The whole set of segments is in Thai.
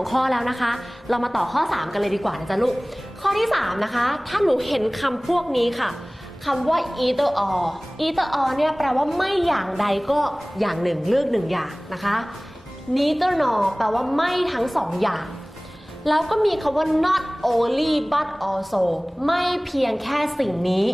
2 ข้อแล้วนะคะ เรามาต่อข้อ 3 กันเลยดีกว่านะจ๊ะลูก ข้อที่ 3 นะคะ ถ้าหนูเห็นคำพวกนี้ค่ะคำว่า either or either or เนี่ยแปลว่าไม่อย่างใดก็อย่างหนึ่งเลือกหนึ่งอย่างนะคะ neither nor แปลว่าไม่ทั้งสองอย่าง แล้วก็มีคำว่า not only but also ไม่เพียงแค่สิ่งนี้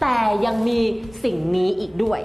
แต่ยังมีสิ่งนี้อีกด้วย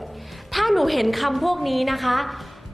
ถ้าหนูเห็นคำพวกนี้นะคะ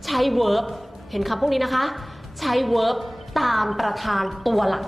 ใช้ verb เห็นคำพวกนี้นะคะ ใช้ verb ตามประธานตัวหลัง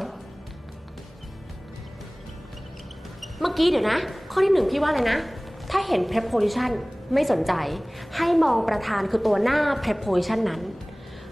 เมื่อกี้เดี๋ยวนะ ข้อที่หนึ่งพี่ว่าอะไรนะ ถ้าเห็น preposition ไม่สนใจ ให้มองประธานคือตัวหน้า preposition นั้น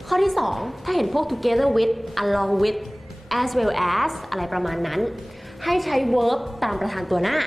ข้อที่ 2 ถ้าเห็นพวก together with along with as well as อะไรประมาณนั้น ให้ใช้ verb ตามประธานตัวหน้า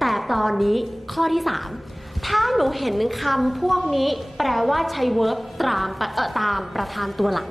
แต่ตอนนี้ข้อที่ 3 ถ้าหนูเห็นคำพวกนี้แปลว่าใช้ verb ตามเอ่อตามประธานตัวหลัง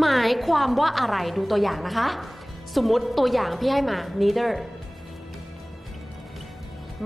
หมายความว่าอะไรดูตัวอย่างนะคะ สมมติตัวอย่างพี่ให้มา neither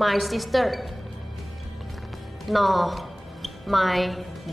my sister nor my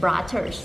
brothers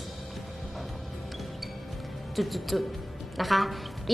จุดๆๆนะคะ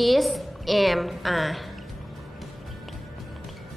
is am are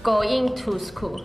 going to school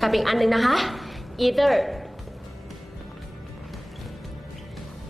กับอีกอันหนึ่งนะคะ either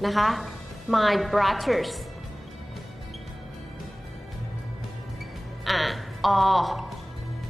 นะคะ my brothers อ่า or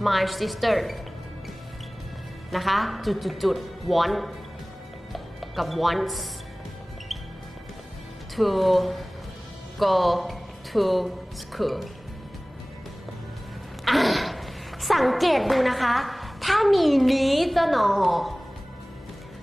my sister นะคะ จุดจุดจุด want กับ wants to go to school สังเกตดูนะคะ ถ้ามี neither nor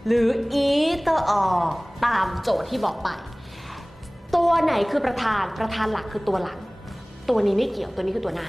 หรือ either or ตามโจทย์ที่บอกไป ตัวไหนคือประธานประธานหลักคือตัวหลัง ตัวนี้ไม่เกี่ยวตัวนี้คือตัวหน้า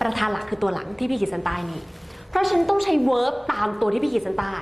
ประธานหลักคือตัวหลังที่พี่ขีดเส้นใต้นี้ เพราะฉันต้องใช้ verb ตามตัวที่พี่ขีดเส้นใต้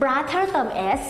brother เติม s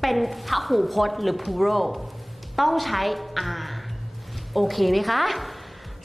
เป็นพหูพจน์หรือ plural ต้องใช้ are โอเคไหมคะ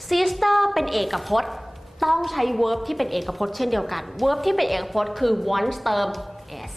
sister เป็นเอกพจน์ ต้องใช้ verb ที่เป็นเอกพจน์เช่นเดียวกัน verb ที่เป็นเอกพจน์คือ once เติม s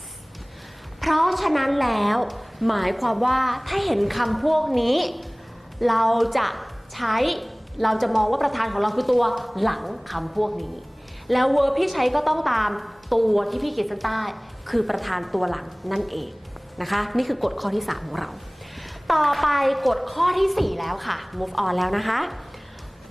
เพราะฉะนั้นแล้ว หมายความว่าถ้าเห็นคำพวกนี้ เราจะใช้เราจะมองว่าประธานของเราคือตัวหลังคำพวกนี้ แล้ว verb ที่ใช้ก็ต้องตามตัวที่พี่ขีดเส้นใต้ คือประธานตัวหลังนั่นเองนะคะ นี่คือกฎข้อที่ 3 ของเรา ต่อไปกฎข้อทีสี่ 4 แล้วค่ะ move on แล้วนะคะ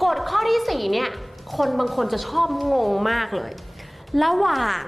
กฎข้อที่ 4 เนี่ยคนบางคนจะชอบงงมากเลย ระหว่าง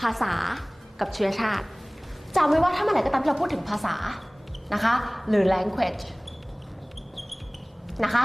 ภาษากับเชื้อชาติ จำไว้ว่าถ้าเมื่อไหร่ก็ตามที่เราพูดถึงภาษานะคะ หรือ language นะคะ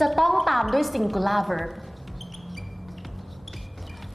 จะต้องตามด้วย singular verb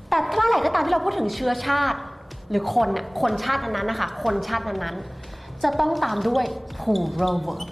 แต่ถ้าเมื่อไหร่ก็ตามที่เราพูดถึงเชื้อชาติ หรือคนน่ะคนชาตินั้นๆนะคะ คนชาตินั้นๆ จะต้องตามด้วย plural verb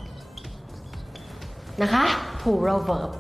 นะคะ plural verb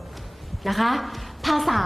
นะคะ ภาษา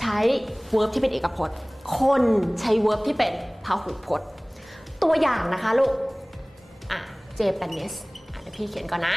ใช้ verb ที่เป็นเอกพจน์ คนใช้ verb ที่เป็นพหูพจน์ ตัวอย่างนะคะลูก อะ Japanese อะเดี๋ยวพี่เขียนก่อนนะ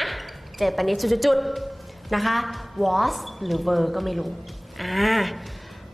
Japanese จุดๆนะคะ was หรือ were ก็ไม่รู้ อ่า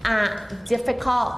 อะ difficult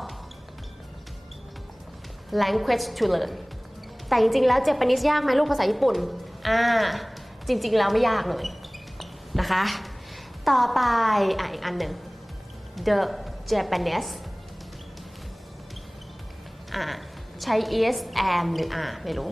language to learn แต่จริงๆ แล้ว Japanese ยากไหมลูกภาษาญี่ปุ่น อ่า จริงๆ แล้วไม่ยากเลยนะคะ ต่อไป อะอีกอันหนึ่ง the Japanese อ่า ใช้ is am หรือ are ไม่รู้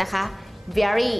นะคะ very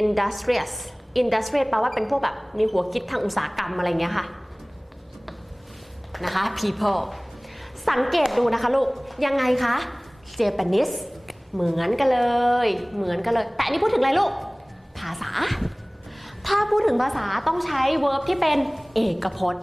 industrious industrious แปลว่าเป็นพวกแบบมีหัวคิดทางอุตสาหกรรมอะไรเงี้ยค่ะ นะคะ people สังเกตดูนะคะลูก ยังไงคะ Japanese เหมือนกันเลย เหมือนกันเลย แต่อันนี้พูดถึงอะไรลูก ภาษา ถ้าพูดถึงภาษาต้องใช้ verb ที่เป็นเอกพจน์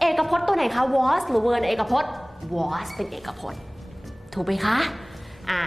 เอกพจน์ตัวไหนคะ was หรือ were เอกพจน์ was เป็นเอกพจน์ ถูกไหมคะอ่า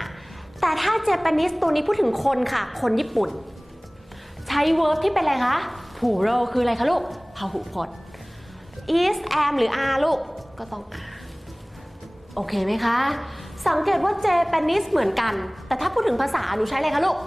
แต่ถ้า Japanese ตัวนี้พูดถึงคนค่ะ คนญี่ปุ่น ใช้ verb ที่เป็นอะไรคะ plural คืออะไรคะลูกพหูพจน์ is am หรือ are ลูก ก็ต้อง are โอเคไหมคะ สังเกตว่า Japanese เหมือนกัน แต่ถ้าพูดถึงภาษาหนูใช้อะไรคะลูก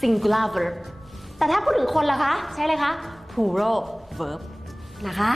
singular verb แต่ถ้าพูดถึงคนล่ะคะ ใช้อะไรคะ plural verb นะคะ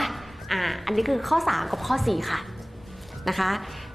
อ่า อันนี้คือข้อ 3 กับข้อ 4 ค่ะ นะคะ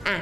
อะ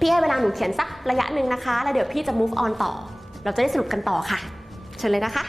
พี่ให้เวลาหนูเขียนสักระยะหนึ่งนะคะ แล้วเดี๋ยวพี่จะ move on ต่อ เราจะได้สรุปกันต่อค่ะ เชิญเลยนะคะ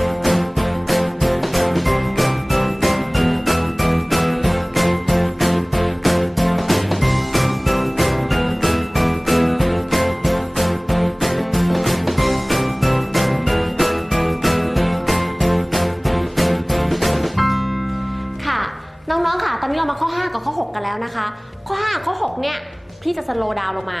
าวลงมา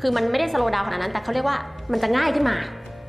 คือมันไม่ได้สโลว์ดาวขนาดนั้น แต่เขาเรียกว่ามันจะง่ายขึ้นมา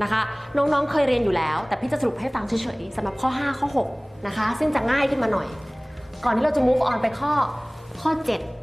นะคะ น้องๆเคยเรียนอยู่แล้ว แต่พี่จะสรุปให้ฟังเฉยๆสำหรับข้อ 5 ข้อ 6 นะคะ ซึ่งจะง่ายขึ้นมาหน่อย ก่อนที่เราจะ move on ไปข้อข้อ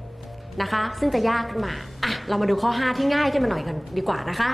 7 นะคะ ซึ่งจะยากขึ้นมาอะเรามาดูข้อ 5 ที่ง่ายขึ้นมาหน่อยกันดีกว่านะคะ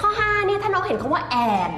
ข้อ5เนี่ยถ้าน้องเห็นคำว่า and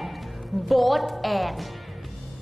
both and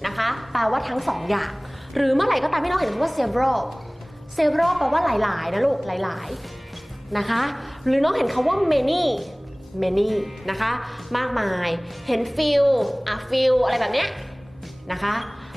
นะคะแปลว่าทั้งสองอย่าง หรือเมื่อไหร่ก็ตามที่น้องเห็นคำว่า several several แปลว่าหลายๆนะลูกหลาย ๆ นะคะ หรือน้องเห็นคำว่า many many นะคะ มากมาย เห็น few อะ few อะไรแบบเนี้ยนะคะ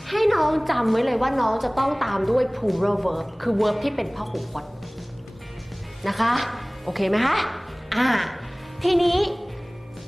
ให้น้องจำไว้เลยว่าน้องจะต้องตามด้วย plural verb คือ verb ที่เป็นพหูพจน์นะคะ โอเคไหมคะอ่าทีนี้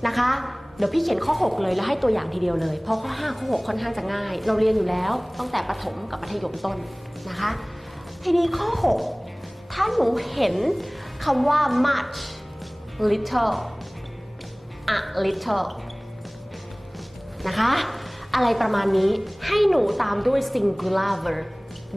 นะคะเดี๋ยวพี่เขียนข้อ 6 เลยแล้วให้ตัวอย่างทีเดียวเลย เพราะข้อ 5 ข้อ 6 ค่อนข้างจะง่าย เราเรียนอยู่แล้วตั้งแต่ประถมกับมัธยมต้นนะคะ ทีนี้ข้อ 6 ถ้าหนูเห็น คำว่า much little a little นะคะ อะไรประมาณนี้ให้หนูตามด้วย singular verb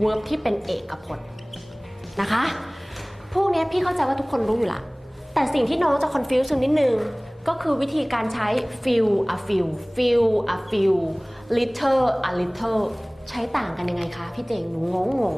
verb ที่เป็นเอกพจน์นะคะ พวกนี้พี่เข้าใจว่าทุกคนรู้อยู่ละ แต่สิ่งที่น้องจะ confuse นิดนึง ก็คือวิธีการใช้ feel a feel feel a feel little a little ใช้ต่างกันยังไงคะ พี่เจงหนูงงง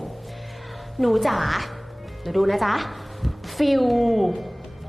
หนูจ๋าเดี๋ยวดูนะจ๊ะ feel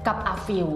กับ a feel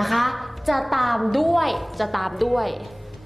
นะคะ จะตามด้วยจะตามด้วย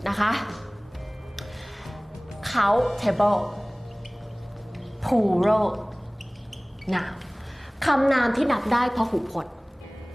นะคะ countable plural นามคำนามที่นับได้เพราะหูพจน์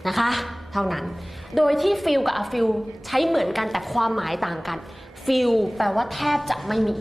นะคะ เท่านั้น โดยที่ feel กับ a feel ใช้เหมือนกันแต่ความหมายต่างกัน feel แปลว่าแทบจะไม่มี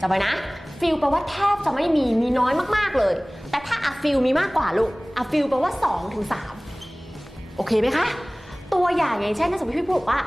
จำไว้นะ feel แปลว่าแทบจะไม่มีมีน้อยมากๆเลย แต่ถ้า a feel มีมากกว่าลูก a feel แปลว่า2ถึง3โอเคไหมคะ ตัวอย่างอย่างเช่นถ้าสมมติพี่พูดว่า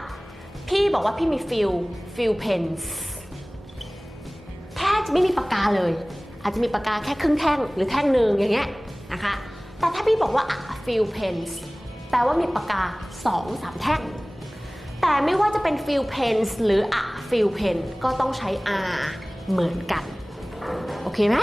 พี่บอกว่าพี่มี feel feel pens แทบจะไม่มีปากกาเลย อาจจะมีปากกาแค่ครึ่งแท่งหรือแท่งหนึ่งอย่างเงี้ยนะคะแต่ถ้าพี่บอกว่า a few pens แปลว่ามีปากกา 2 3 แท่ง แต่ไม่ว่าจะเป็น few pens หรือ a few pen ก็ต้องใช้ r เหมือนกัน โอเคไหม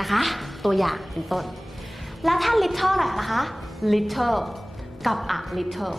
นะคะ ตัวอย่างเป็นต้น แล้วถ้า little ล่ะนะคะ little กับ a little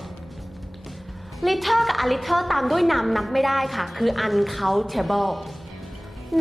little กับ a little ตามด้วยนามนับไม่ได้ค่ะ คือ uncountable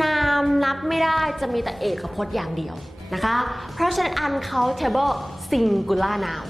นามนับไม่ได้จะมีแต่เอกพจน์อย่างเดียวนะคะ เพราะฉะนั้น uncountable singular noun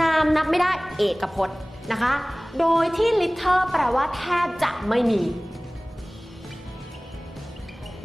นามนับไม่ได้เอกพจน์นะคะ โดยที่ little แปลว่าแทบจะไม่มี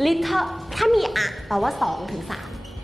little ถ้ามีอะแปลว่า2ถึง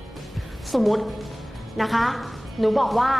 3สมมุตินะคะ หนูบอกว่า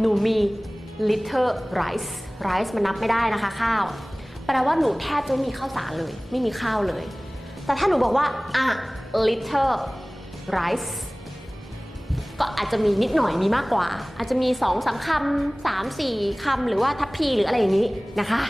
หนูมี little rice rice มันนับไม่ได้นะคะข้าว แปลว่าหนูแทบจะไม่มีข้าวสารเลย ไม่มีข้าวเลย แต่ถ้าหนูบอกว่า a little rice ก็อาจจะมีนิดหน่อยมีมากกว่า อาจจะมี2อสามคำสามสี่คำหรือว่าทัพพีหรืออะไรอย่างนี้นะคะ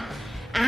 อ่า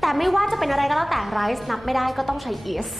แต่ไม่ว่าจะเป็นอะไรก็แล้วแต่ rice นับไม่ได้ก็ต้องใช้ is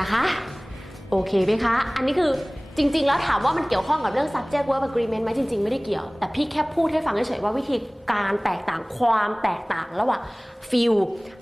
นะคะ โอเคไหมคะ อันนี้คือจริง ๆ แล้วถามว่ามันเกี่ยวข้องกับเรื่อง subject verb agreement ไหมจริง ๆ ไม่ได้เกี่ยว แต่พี่แค่พูดให้ฟังเฉยๆว่าวิธีการแตกต่างความแตกต่างระหว่าง feel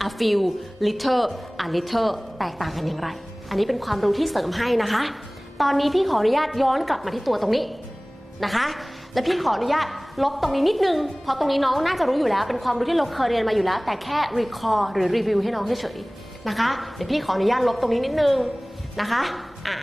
a feel little a little แตกต่างกันอย่างไร อันนี้เป็นความรู้ที่เสริมให้นะคะ ตอนนี้พี่ขออนุญาตย้อนกลับมาที่ตัวตรงนี้นะคะ และพี่ขออนุญาต ลบตรงนี้นิดนึง เพราะตรงนี้น้องน่าจะรู้อยู่แล้ว เป็นความรู้ที่เราเคยเรียนมาอยู่แล้ว แต่แค่ recall หรือ review ให้น้องเฉยๆนะคะ เดี๋ยวพี่ขออนุญาตลบตรงนี้นิดนึงนะคะอะ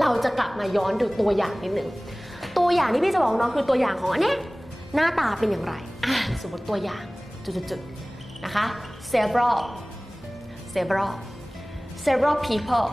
เราจะกลับมาย้อนดูตัวอย่างนิดนึง ตัวอย่างที่พี่จะบอกน้องคือตัวอย่างของอันนี้หน้าตาเป็นอย่างไรอะสมมติตัวอย่างจุดๆนะคะ several several several people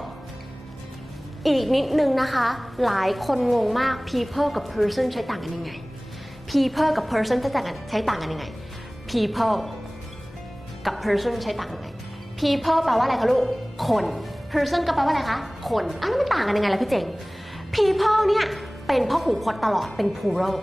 อีกนิดนึงนะคะ หลายคนงงมาก people กับ person ใช้ต่างกันยังไง people กับ person ใช้ต่างกันใช้ต่างกันยังไง people กับ person ใช้ต่างกันยังไง people แปลว่าอะไรคะลูก คน person ก็แปลว่าอะไรคะ คนอ้าวแล้วมันต่างกันยังไงล่ะพี่เจง people เนี่ยเป็นพหูพจน์ตลอดเป็น plural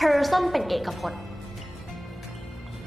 person เป็นเอกพจน์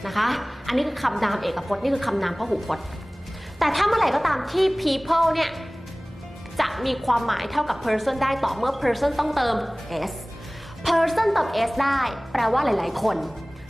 นะคะ อันนี้คือคำนามเอกพจน์นี่คือคำนามพหูพจน์ แต่ถ้าเมื่อไหร่ก็ตามที่ people เนี่ยจะมีความหมายเท่ากับ person ได้ต่อเมื่อ person ต้องเติม s person ติม s ได้ แปลว่าหลาย ๆ คน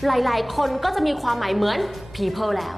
หลาย ๆ คนก็จะมีความหมายเหมือน people แล้ว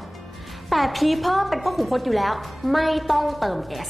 แต่ people เป็นพหูพจน์อยู่แล้ว ไม่ต้องเติม s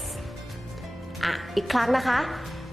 อะ อีกครั้งนะคะ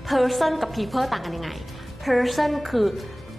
person กับ people ต่างกันยังไง person คือ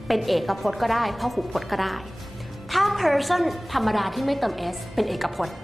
เป็นเอกพจน์ก็ได้พหูพจน์ก็ได้ ถ้า person ธรรมดาที่ไม่เติม s เป็นเอกพจน์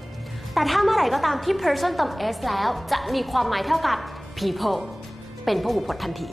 แต่ถ้าเมื่อไหร่ก็ตามที่ person เติม s แล้ว จะมีความหมายเท่ากับ people เป็นพหูพจน์ทันที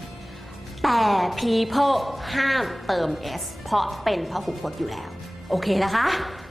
แต่ people ห้ามเติม s เพราะเป็นพหูพจน์อยู่แล้ว โอเคนะคะ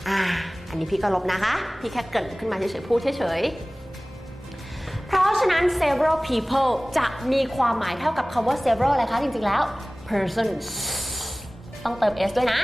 อ่า อันนี้พี่ก็ลบนะคะ พี่แค่เกรินขึ้นมาเฉยๆ พูดเฉยๆ เพราะฉะนั้น several people จะมีความหมายเท่ากับคำว่า several อะไรคะจริงๆแล้ว persons ต้องเติม s ด้วยนะ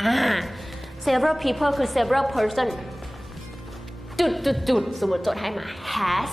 อ่า several people คือ several person จุดจุดจุดสมมติโจทย์ให้มา has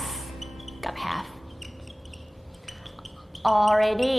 กับ have already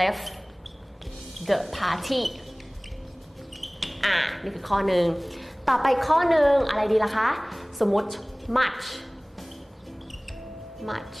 left the party อ่านี่คือข้อหนึ่ง ต่อไปข้อหนึ่งอะไรดีล่ะคะ สมมติ much much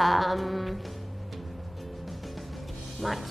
um, much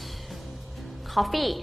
coffee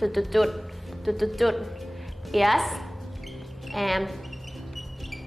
จุดจุดจุดจุดจุดจุด yes am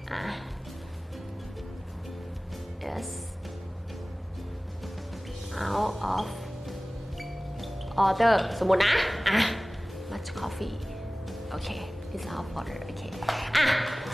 อ่า of order สมมตินะ อะ much coffee โอเค is out of order โอเค อะ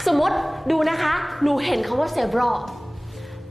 สมมติดูนะคะ หนูเห็นคำว่า several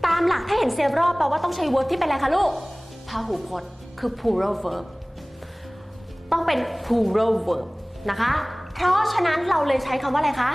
ตามหลักถ้าเห็น several แปลว่าต้องใช้ verb ที่เป็นอะไรคะลูก พหูพจน์ คือ plural verb ต้องเป็น plural verb นะคะ เพราะฉะนั้นเราเลยใช้คำว่าอะไรคะ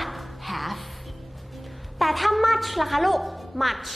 have แต่ถ้า much ล่ะคะลูก much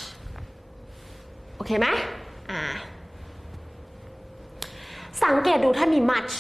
โอเคไหมอ่า สังเกตดูถ้ามี much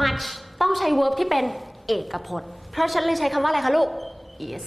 much ต้องใช้ verb ที่เป็นเอกพจน์ เพราะฉันเลยใช้คำว่าอะไรคะลูก is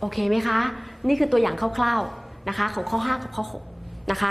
โอเคไหมคะ นี่คือตัวอย่างคร่าวๆนะคะ ของข้อ 5 กับข้อ 6 นะคะ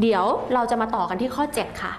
เดี๋ยวเราจะมาต่อกันที่ข้อ 7 ค่ะ